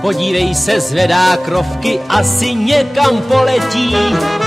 Podívej se, zvedá krovky, asi někam poletí,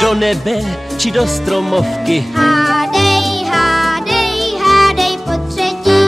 do nebe či do stromovky. Hádej, hádej, hádej po třetí.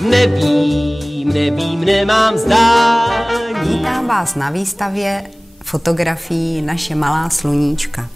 Nevím, nevím, nemám zdání. Vítám vás na výstavě fotografií Naše malá sluníčka.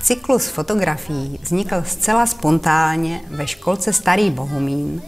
Cyklus fotografií vznikl zcela spontánně ve školce Starý Bohumín,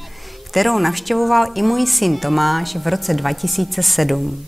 kterou navštěvoval i můj syn Tomáš v roce 2007.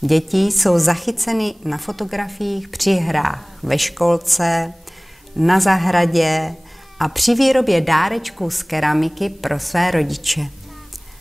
Děti jsou zachyceny na fotografiích při hrách ve školce, na zahradě a při výrobě dárečků z keramiky pro své rodiče.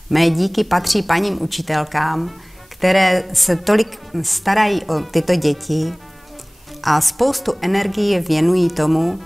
Mé díky patří paním učitelkám, které se tolik starají o tyto děti a spoustu energie věnují tomu,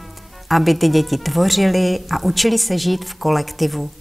aby ty děti tvořily a učili se žít v kolektivu.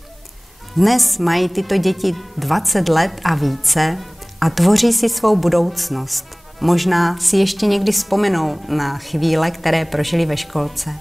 Dnes mají tyto děti 20 let a více a tvoří si svou budoucnost. Možná si ještě někdy vzpomenou na chvíle, které prožili ve školce.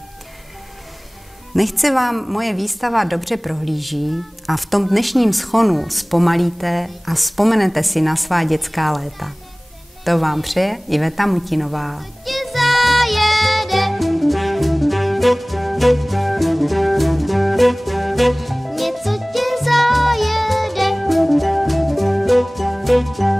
Nechce vám moje výstava dobře prohlíží a v tom dnešním schonu zpomalíte a vzpomenete si na svá dětská léta. To vám přeje Iveta Mutinová.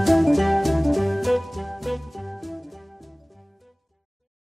Música